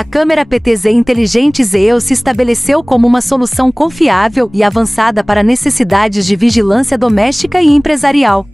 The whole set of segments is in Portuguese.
A câmera PTZ inteligente ZEO se estabeleceu como uma solução confiável e avançada para necessidades de vigilância doméstica e empresarial.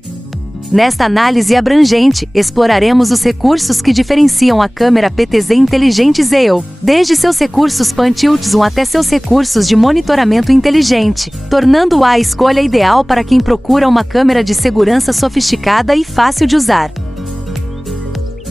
Nesta análise abrangente, exploraremos os recursos que diferenciam a câmera PTZ inteligente ZEO, desde seus recursos Pan-Tilt Zoom até seus recursos de monitoramento inteligente, tornando-a a escolha ideal para quem procura uma câmera de segurança sofisticada e fácil de usar.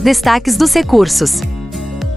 Destaques dos recursos.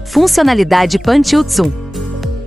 Funcionalidade Pan-Tilt Zoom.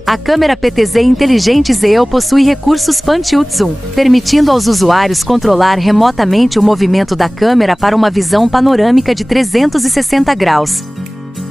A câmera PTZ inteligente ZEO possui recursos Pan-Tilt Zoom, permitindo aos usuários controlar remotamente o movimento da câmera para uma visão panorâmica de 360 graus.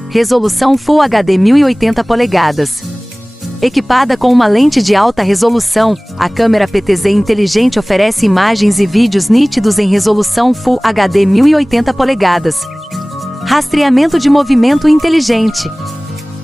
Resolução Full HD 1080 polegadas. Equipada com uma lente de alta resolução, a câmera PTZ inteligente oferece imagens e vídeos nítidos em resolução Full HD 1080 polegadas. Rastreamento de movimento inteligente.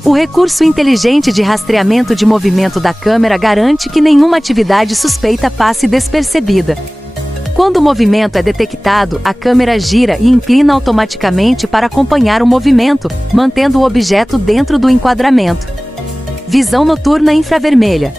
O recurso inteligente de rastreamento de movimento da câmera garante que nenhuma atividade suspeita passe despercebida. Quando o movimento é detectado, a câmera gira e inclina automaticamente para acompanhar o movimento, mantendo o objeto dentro do enquadramento. Visão noturna infravermelha.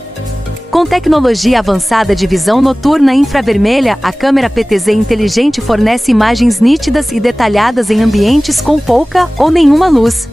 Com tecnologia avançada de visão noturna infravermelha, a câmera PTZ inteligente fornece imagens nítidas e detalhadas em ambientes com pouca ou nenhuma luz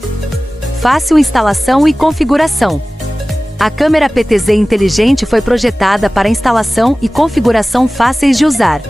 fácil instalação e configuração. A câmera PTZ inteligente foi projetada para instalação e configuração fáceis de usar.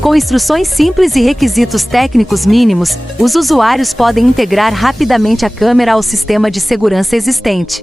Com instruções simples e requisitos técnicos mínimos, os usuários podem integrar rapidamente a câmera ao sistema de segurança existente.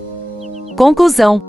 Conclusão: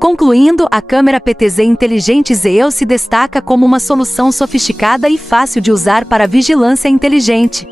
Concluindo, a câmera PTZ inteligente ZEO se destaca como uma solução sofisticada e fácil de usar para vigilância inteligente.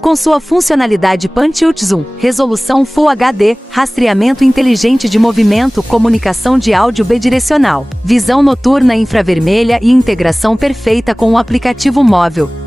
Com sua funcionalidade Pan-Tilt Zoom, resolução Full HD, rastreamento inteligente de movimento, comunicação de áudio bidirecional, visão noturna infravermelha e integração perfeita com o aplicativo móvel,